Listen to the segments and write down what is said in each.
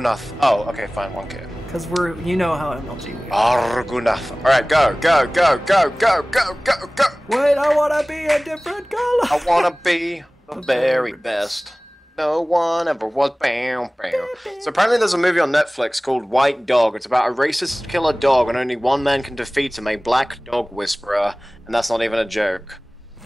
Argonath. Oh, okay, fine, one kid. Because we're, you know how MLG we are. Argonath. Alright, go, go, go, go, go, go, go, go. Wait, I wanna be a different color. I wanna be the very best. No one ever was. Bam, bam. So apparently there's a movie on Netflix called White Dog. It's about a racist killer dog and only one man can defeat him, a black dog whisperer, and that's not even a joke.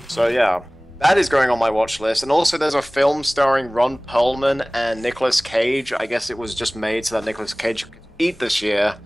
So yeah, that is going on my watch list. And also there's a film starring Ron Perlman and Nicolas Cage. I guess it was just made so that Nicolas Cage could eat this year.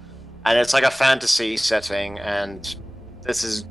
And it's like a fantasy setting, and this is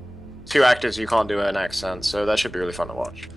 two actors you can't do an accent, so that should be really fun to watch.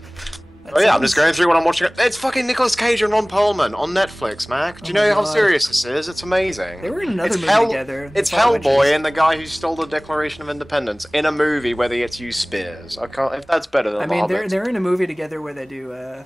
That Oh yeah, I'm just going through what I'm watching. It's fucking Nicolas Cage and Ron Perlman on Netflix, Mac. Do you Oh know how God. serious this is? It's amazing. They were in another it's movie Hell- together. It's Hellboy and the guy who stole the Declaration of Independence in a movie where they get to use spears. I can't. If that's better than I The mean, they're they're in a movie together where they do, uh,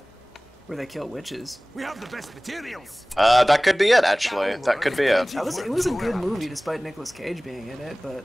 where they kill witches. We have the best materials. Uh, that could be it. Actually, that could be it. That was it was a good movie despite Nicolas Cage being in it, but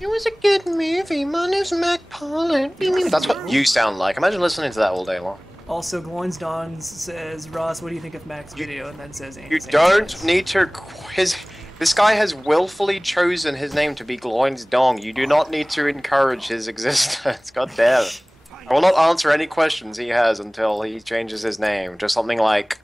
It was a good movie. My name's Mac Pollan. That's what you sound like. Imagine listening to that all day long. Also Gloins Dawn says, Ross, what do you think of Mac's video? And then says, You don't need to. His this guy has willfully chosen his name to be Gloin's Dong. You do not need to encourage his existence. God damn it. I will not answer any questions he has until he changes his name. Just something like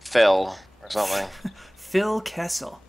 Phil or something. Phil Kessel.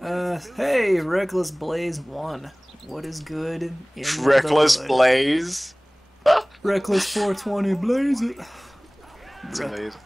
Uh, hey, Reckless Blaze 1. What is good in Reckless? Blaze. Reckless 420 Blaze it. It's amazing.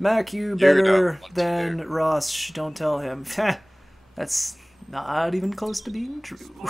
Mac, you don't better want to. than Ross. Don't tell him. That's not even close to being true.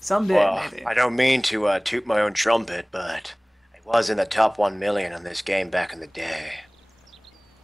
Someday, Well, maybe. I don't mean to uh, toot my own trumpet, but I was in the top one million on this game back in the day.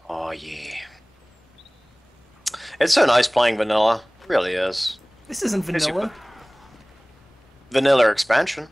Oh yeah. It's so nice playing vanilla. It really is. This isn't vanilla. Vanilla expansion.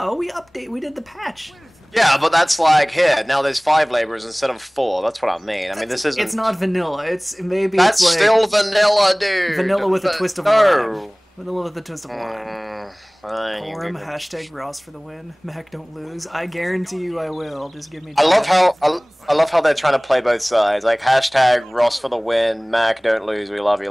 No, we update. We did the patch. Yeah, but that's like here. Now there's five laborers instead of four. That's what I mean. I mean, this isn't. It's not vanilla. It's maybe That's it's like still vanilla, dude. vanilla with a twist of no. lime. Vanilla with a twist of lime. Mm, Forum hashtag Ross for the win. Mac don't lose. I guarantee you I will. Just give me. I love how I, I love how they're trying to play both sides. Like hashtag Ross for the win, Mac don't lose, we love you.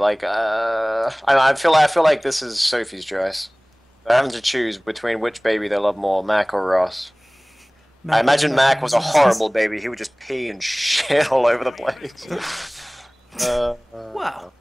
Like uh, I, I feel I feel like this is Sophie's choice. They're having to choose between which baby they love more, Mac or Ross. Mac I imagine Mac was a horrible baby. He would just pee and shit all over the place. uh, Wow.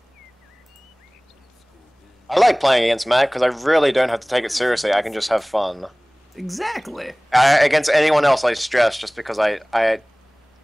I like playing against Mac because I really don't have to take it seriously. I can just have fun. Exactly. I, against anyone else, I stress just because I I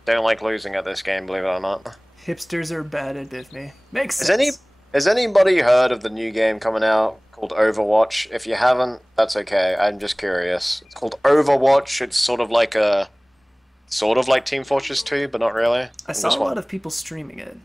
don't like losing at this game. Believe it or not. Hipsters are bad at Biffy. Makes Has sense. any has anybody heard of the new game coming out called Overwatch? If you haven't, that's okay. I'm just curious. It's called Overwatch. It's sort of like a sort of like Team Fortress 2, but not really. I saw a lot of people streaming it.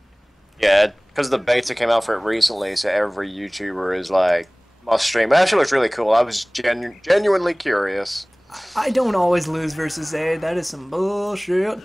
Yeah, because the beta came out for it recently, so every YouTuber is like must stream. It actually looks really cool. I was genu- genuinely curious. I don't always lose versus A. That is some bullshit.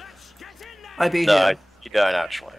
I beat No, him. you don't actually.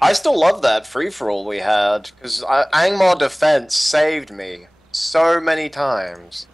I still love that free for all we had because Angmar Defense saved me so many times.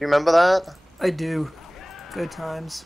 You remember that? I do. Good times.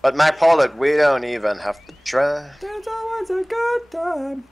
But Mac Pollard, we don't even have to try. There's always a good time.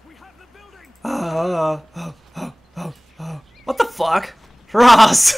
Ah, oh, oh, oh, oh. What the fuck? Ross!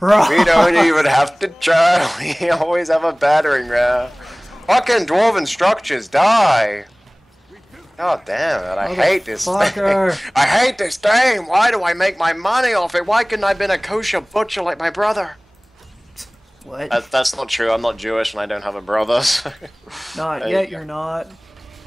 Ross! We don't even have to try. We always have a battering ram. Fucking dwarven structures, die! Oh damn it, I hate this thing. I hate this game! Why do I make my money off it? Why couldn't I have been a kosher butcher like my brother? What? That, that's not true, I'm not Jewish and I don't have a brother. so- not there you yet, go. you're not.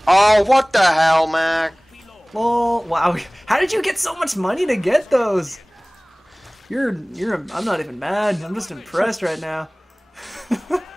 oh, what the hell, Mac? Lol. Wow. How did you get so much money to get those? You're, you're, I'm not even mad. I'm just impressed right now.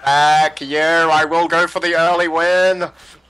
Mac, you, I will go for the early win.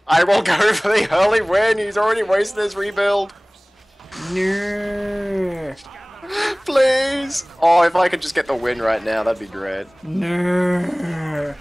I will go for the early win. He's already wasted his rebuild. No. Please. Oh, if I could just get the win right now, that'd be great. No.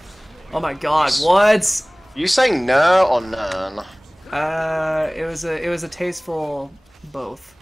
Oh my god, what? You saying no or none? Uh, it was a, it was a tasteful both.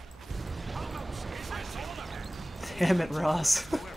Damn it, Ross.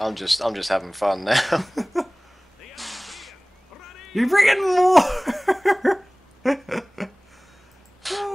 I'm just, I'm just having fun now. You're bringing more!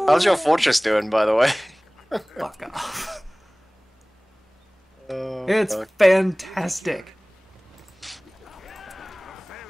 How's your fortress doing, by the way? Fuck off. Oh, It's fuck. fantastic.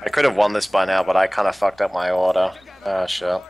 I could have won this by now, but I kind of fucked up my order. Ah, shit.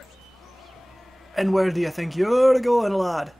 And where do you think you're going, lad?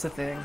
That's the thing.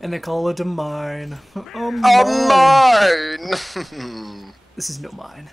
And they call it a mine. A mine. A mine! This is no mine.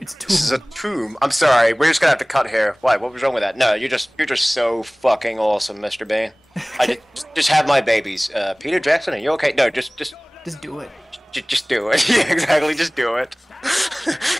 It's tomb. this is a tomb. I'm sorry, we're just gonna have to cut here. Why? What was wrong with that? No, you're just you're just so fucking awesome, Mr. Bean. I just, just have my babies. Uh, Peter Jackson, are you okay? No, just just Just do it. just, just do it. yeah, exactly. Just do it.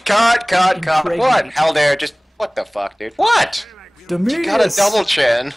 cut, cut, cut. What? Hell, there. Just what the fuck, dude? What? Demetrius! You got a double chin.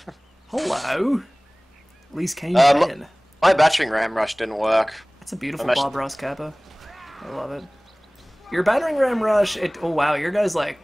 Hello. At least came Um, in. My battering ram rush didn't work. That's a beautiful Bob Ross Kappa. I love it. Your battering ram rush. It. Oh wow, your guys like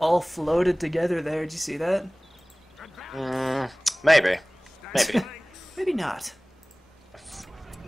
all floated together there. Did you see that? Maybe. Maybe. Maybe not.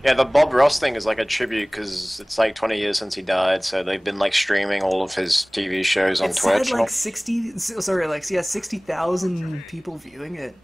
Yeah, the Bob Ross thing is like a tribute because it's like 20 years since he died, so they've been like streaming all of his TV shows on It said Twitch. like sixty. Sorry, like yeah, sixty thousand people viewing it.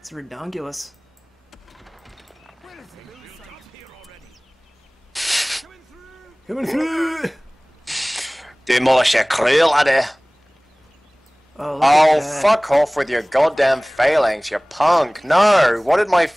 It's redonkulous. Coming through. Demolish your crew, laddie. Oh, Oh, fuck off with your goddamn failings, you punk. No, what did my...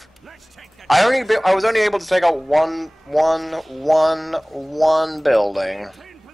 I only be I was only able to take out one, one, one, one building.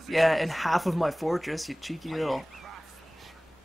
Yeah, and half of my fortress, you cheeky little.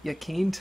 You can't.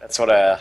That's what uh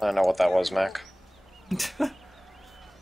I don't know what that was, Mac.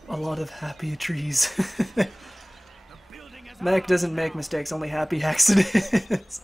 A lot of happy trees. Mac doesn't make mistakes, only happy accidents.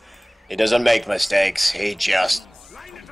He doesn't make mistakes, he just...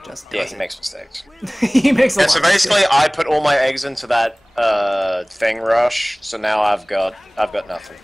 Just Yeah, he makes mistakes. he makes a Yeah, lot so basically. I put all my eggs into that uh thing rush, so now I've got I've got nothing.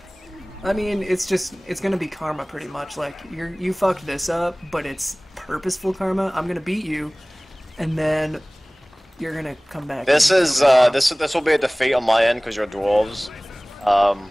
I mean, it's just it's gonna be karma pretty much. Like you're you fucked this up, but it's purposeful karma. I'm gonna beat you, and then you're gonna come back. This is uh, this this will be a defeat on my end because you're dwarves, um,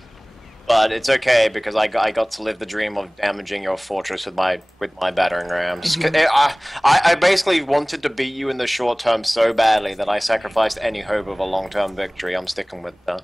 but it's okay because I got, I got to live the dream of damaging your fortress with my with my battering rams. 'Cause Mhm. I, I I basically wanted to beat you in the short term so badly that I sacrificed any hope of a long term victory. I'm sticking with that.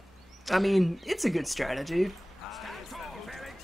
I mean, it's a good strategy.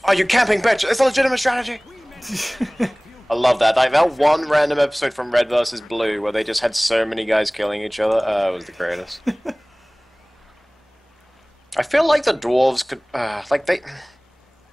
Are you camping bitch! It's a legitimate strategy. I love that. Like that one random episode from Red vs Blue where they just had so many guys killing each other. Uh, it was the greatest. I feel like the dwarves could, uh, like they,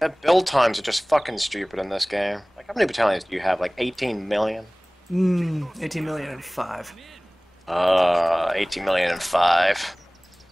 their build times are just fucking stupid in this game. Like how many battalions do you have? Like 18 million? Mm, 18 million and five. Uh, 18 million and five.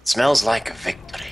smells like a victory.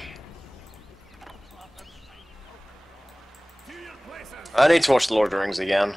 I need to watch The Lord of the Rings again.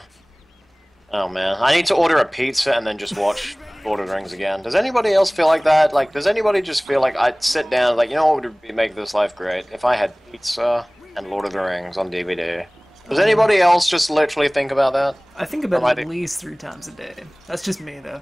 Oh man, I need to order a pizza and then just watch Lord of the Rings again. Does anybody else feel like that? Like, does anybody just feel like I'd sit down, like, you know what would make this life great? If I had pizza and Lord of the Rings on DVD. Does anybody else just literally think about that? I think about it at least three times a day. That's just me though.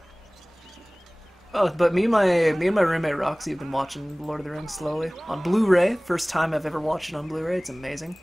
Oh, but me and my me and my roommate Roxy have been watching Lord of the Rings slowly on Blu-ray. First time I've ever watched it on Blu-ray. It's amazing.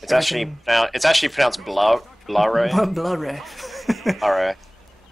It's actually pronoun- it's actually pronounced Blau Blauray. Blu-ray. Alright.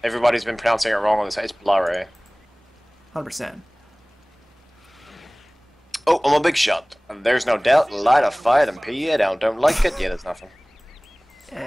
Everybody's been pronouncing it wrong on this. It's. Hundred percent. Oh, I'm a big shot. And there's no doubt. Light a fire and pee it out. Don't like it? Yeah, there's nothing.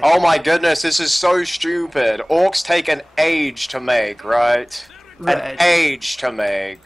Oh my goodness, this is so stupid. Orcs take an age to make, right? An age to make.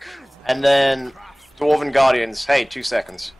And then Dwarven Guardians, hey, two seconds.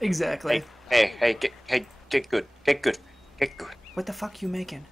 Exactly. Hey, hey, hey, get, hey, get good, get good, get good. What the fuck you making?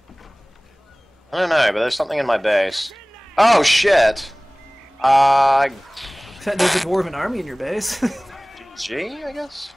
I don't know, but there's something in my base. Oh shit. Uh, There's a dwarven army in your base. G, I guess.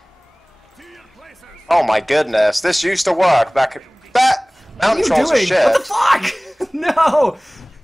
Oh my goodness, this used to work back. That what are mountain you trolls are doing? shit. What the fuck? no.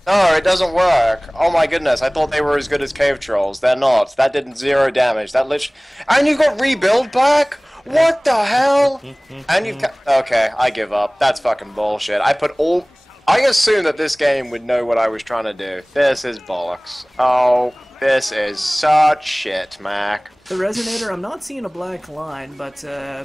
No, it doesn't work. Oh my goodness, I thought they were as good as cave trolls. They're not. That did zero damage. That lit. And you got rebuild back? What the hell? and you've. Ca- okay, I give up. That's fucking bullshit. I put all. I assume that this game would know what I was trying to do. This is bollocks. Oh, This is such shit, Mac. The resonator, I'm not seeing a black line, but uh,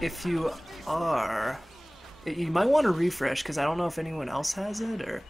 if you are, you might want to refresh because I don't know if anyone else has it or.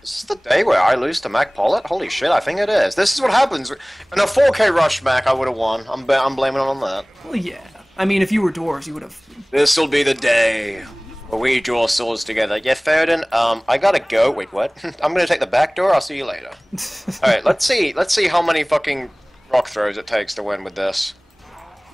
This is the day where I lose to Mac Pollitt? Holy shit, I think it is. This is what happens. In a 4K rush, Mac, I would have won. I'm, I'm blaming it on that. Well, yeah. I mean, if you were dwarves, you would have. This'll be the day we draw swords together. Yeah, Theoden, um, I gotta go. Wait, what? I'm gonna take the back door. I'll see you later. Alright, let's see. Let's see how many fucking rock throws it takes to win with this.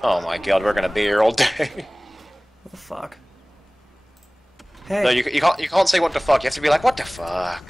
Oh my god, we're gonna be here all day. What the fuck? Hey. no, you, you can't you can't say what the fuck. You have to be like, what the fuck?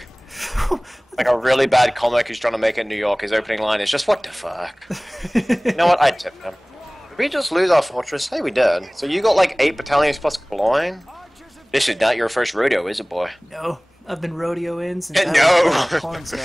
Like a really bad comic who's trying to make it in New York. His opening line is just, what the fuck? you know what? I'd tip him. Did we just lose our fortress? Hey, we did. So you got like eight battalions plus Gloin? This is not your first rodeo, is it, boy? no, I've been rodeo in since. I no. a porn star.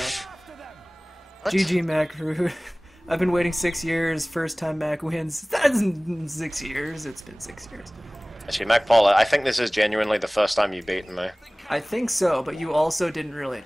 GG Mac Rude. I've been waiting six years. First time Mac wins. That's six years. It's been six years. Actually, Mac Paula, I think this is genuinely the first time you've beaten me. I think so, but you also didn't really.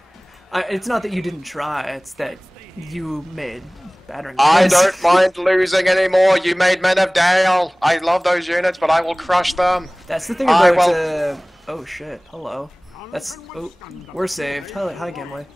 I, it's not that you didn't try. It's that you made battering. I don't mind losing anymore. You made Men of Dale. I love those units, but I will crush them. That's the thing I about. will- Uh, oh shit! Hello. That's. Oh, we're saved. Hi, hi Gimli.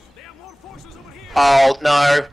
Oh no!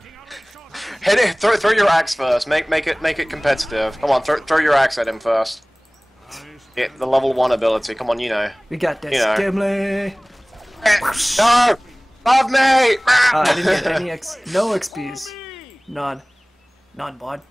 Hit it. Throw, throw your axe first. Make make it make it competitive. Come on, throw, throw your axe at him first. Get the level one ability. Come on, you know. We got this, You know. Gimli. No, love me. Uh, I didn't get any X. No XPs. None. None, bod.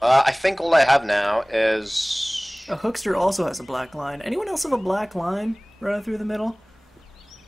Uh, I think all I have now is. A Hookster also has a black line. Anyone else have a black line running through the middle?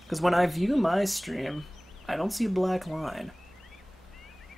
Because when I view my stream, I don't see a black line.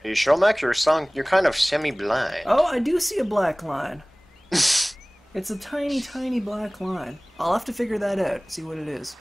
Are you sure, Mac? You're song. You're kind of semi-blind. Oh, I do see a black line. it's a tiny, tiny black line. I'll have to figure that out. See what it is.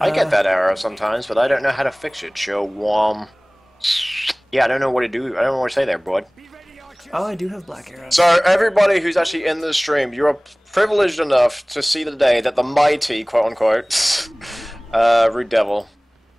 I Uh, get that error sometimes, but I don't know how to fix it. Show wom. Yeah, I don't know what to do. I don't know what to say there, bud. Oh, I do have black arrows. So everybody who's actually in the stream, you're privileged enough to see the day that the mighty, quote unquote, uh, RuudDevil,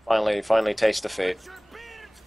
finally, finally taste defeat.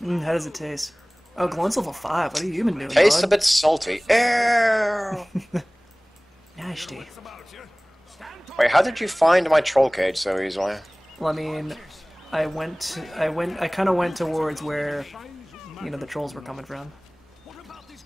Mm, how does it taste? Oh, Glenn's level 5. What have you been doing, Tastes a bit salty. Ew. Nasty. Wait, how did you find my troll cage so easily? Well, I mean, I went, I went, I kind of went towards where, you know, the trolls were coming from.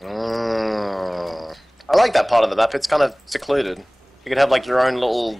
Mm. I like that part of the map. It's kind of secluded. You could have like your own little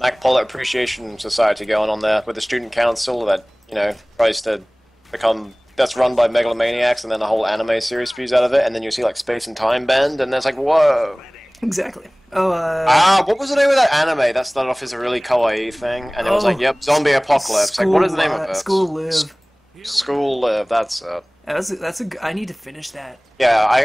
Mac Pollitt Appreciation Society going on there with the student council that you know tries to become that's run by megalomaniacs, and then the whole anime series spews out of it, and then you see like space and time bend, and it's like whoa. Exactly. Oh, uh, Ah, what was the name of that anime that started off as a really kawaii thing, and it was Oh. like, yep, zombie apocalypse. Like, what is the name of it? School live. School live. That's uh, it. Yeah, That's a, that's a. I need to finish that. Yeah, I,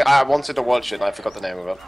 I wanted to watch it and I forgot the name of it.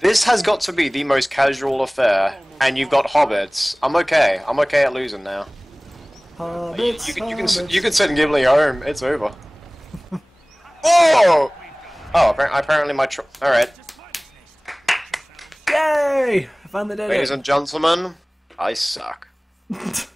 This has got to be the most casual affair, and you've got hobbits. I'm okay. I'm okay at losing now. You, Hobbits, you, can, you, can, s- hobbits. you can send Gimli home. It's over. oh! Oh, apparently my tr- Alright. Yay! I finally did Ladies it. and gentlemen, I suck.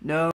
No.